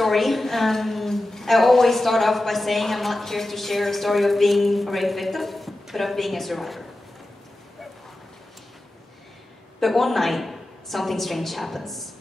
story, um, I always start off by saying I'm not here to share a story of being a rape victim, but of being a survivor. But one night, something strange happens.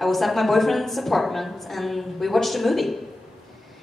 I was at my boyfriend's apartment and we watched a movie.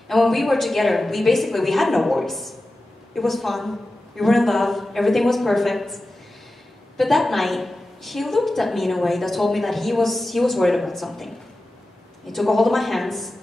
And when we were together, we basically we had no worries. It was fun. We were in love. Everything was perfect. But that night, he looked at me in a way that told me that he was he was worried about something. He took a hold of my hands,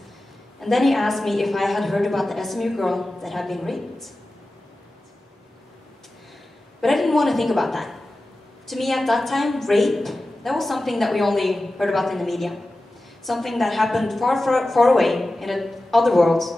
and then he asked me if I had heard about the SMU girl that had been raped. But I didn't want to think about that. To me at that time, rape, that was something that we only heard about in the media. Something that happened far, far, far away in other worlds,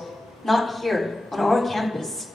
not here, on our campus,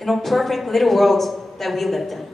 in our perfect little world that we lived in.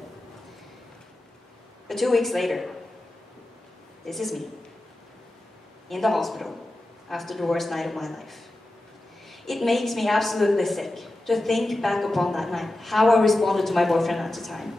But two weeks later, this is me, in the hospital, after the worst night of my life. It makes me absolutely sick to think back upon that night, how I responded to my boyfriend at the time.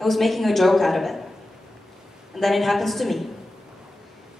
I was making a joke out of it. And then it happens to me.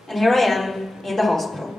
And here I am in the hospital.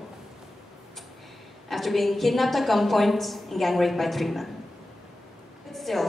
After being kidnapped at gunpoint and gang raped by three men. But still,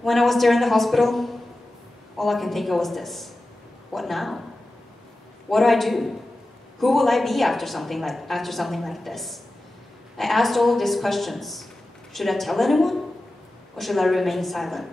when I was there in the hospital, all I can think of was this. What now? What do I do? Who will I be after something like, after something like this? I asked all of these questions. Should I tell anyone? Or should I remain silent?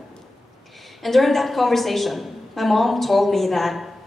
And during that conversation, my mom told me that,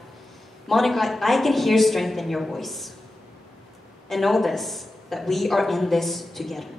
Monika, I can hear strength in your voice. And know this, that we are in this together.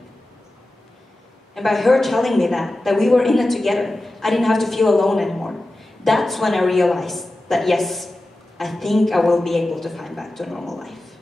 And by her telling me that, that we were in it together, I didn't have to feel alone anymore. That's when I realized that yes, I think I will be able to find back to a normal life.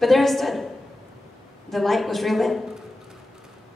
But there I stood. The light was relit.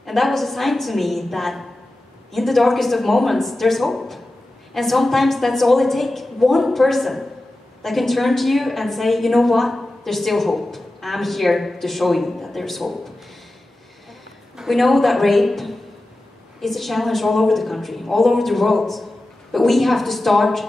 And that was a sign to me that in the darkest of moments, there's hope. And sometimes that's all it takes. One person that can turn to you and say, you know what, there's still hope. I'm here to show you that there's hope. We know that rape is a challenge all over the country, all over the world. But we have to start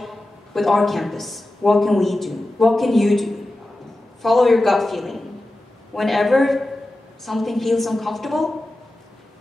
with our campus. What can we do? What can you do? Follow your gut feeling. Whenever something feels uncomfortable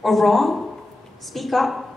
or wrong, speak up.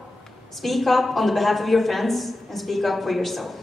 Speak up on the behalf of your friends and speak up for yourself.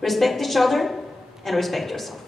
Respect each other and respect yourself.